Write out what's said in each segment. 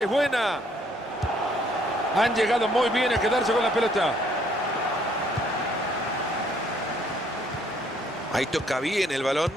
Es buena. Han llegado muy bien a quedarse con la pelota. Ahí toca bien el balón.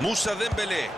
Musa Dembélé.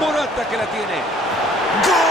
Morata que la tiene. ¡Gol!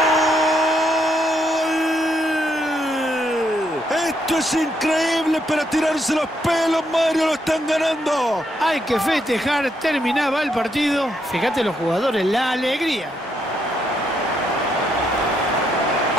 Esto es increíble para tirarse los pelos, Mario, lo están ganando. Hay que festejar, terminaba el partido. Fíjate los jugadores, la alegría.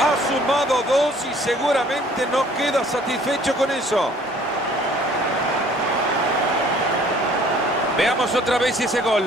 Ha sumado dos y seguramente no queda satisfecho con eso. Veamos otra vez ese gol.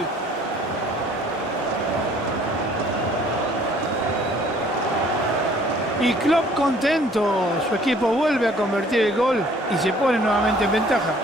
Y Klopp contento. Su equipo vuelve a convertir el gol y se pone nuevamente en ventaja.